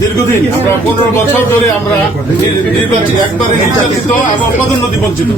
দীর্ঘদিন আমরা পনেরো বছর ধরে আমরা নির- নির্বাচিত একবারে নির্বাচিত এবং পদোন্নতি বঞ্চিত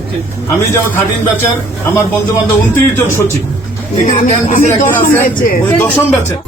আমি যেমন থার্টিন ব্যাচের আমার বন্ধু বান্ধব উনত্রিশ জন সচিব।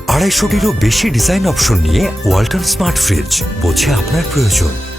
আড়াইশোটিরও বেশি ডিজাইন অপশন নিয়ে ওয়ালটন স্মার্ট ফ্রিজ বোঝে আপনার প্রয়োজন।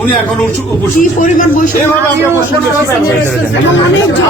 উনি এখন কি পরিমাণ বৈষম্য?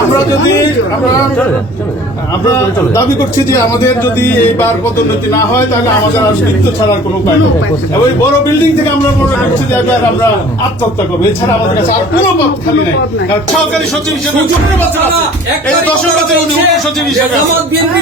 আমরা যদি আমরা আমরা দাবি করছি যে আমাদের যদি এইবার পদোন্নতি না হয় তাহলে আমাদের আর মৃত্যু ছাড়ার কোনো উপায় নেই। এবং বড় বিল্ডিং থেকে আমরা মনে করছি যে এবার আমরা আত্মহত্যা করব। এছাড়া আমাদের কাছে আর কোনো পথ খালি নেই। কারণ সহকারী সচিব হিসেবে এই দশম বছর উনি উপসচিব হিসেবে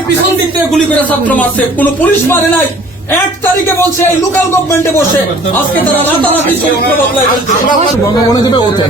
পিছন দিক থেকে গুলি করে ছাত্র মারছে। কোন পুলিশ মারে নাই। এক তারিখে বলছে এই লোকাল গভর্নমেন্টে বসে। আজকে তারা রাতারাতি চরিত্র বদলায় ওতে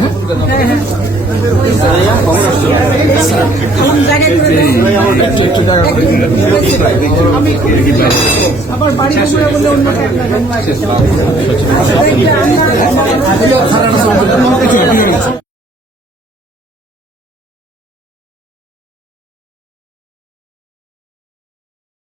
আবার বাড়ি বলে অন্য